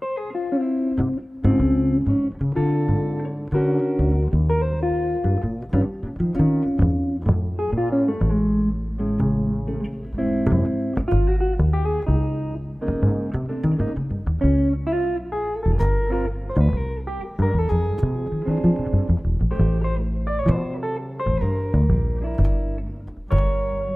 two.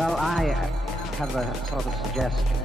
Well, I have a sort of suggestion.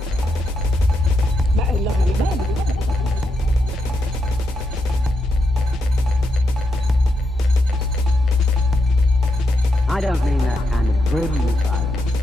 I don't mean that kind of grim silence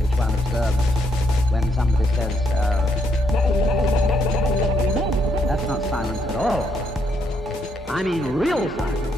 which one observes when somebody says, uh, that's not silence at all. I mean real silence.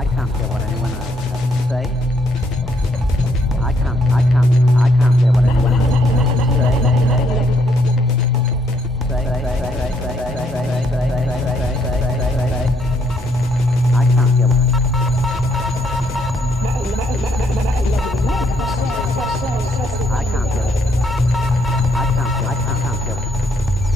I can't hear what anyone else has to say.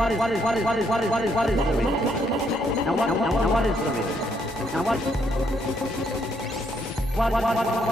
what is what is what is what is what is what is what is the riddle? Now what now what now what is the riddle? Now what what what what what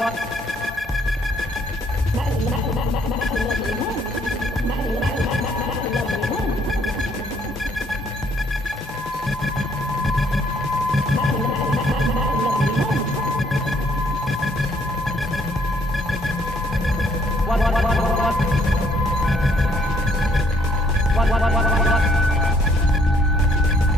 what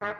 Thank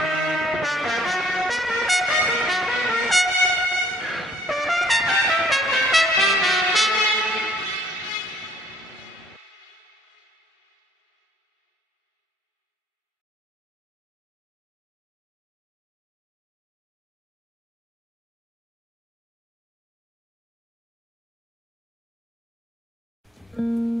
Mm.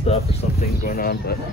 stuff or something going on, but. I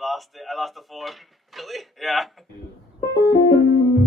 lost it. I lost the four. Really? Yeah.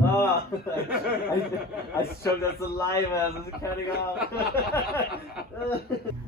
Oh, I, I choked on saliva as I was counting off.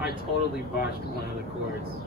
I totally botched one of the chords.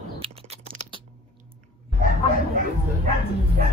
They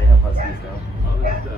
have huskies though. This is the.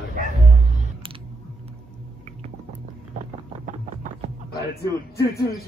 Attitude, two, two.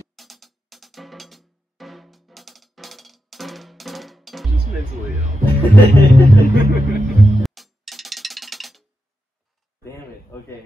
Just mentally ill. Damn it. Okay.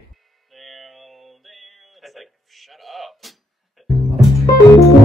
It's like, shut up.